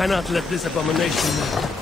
cannot let this abomination live.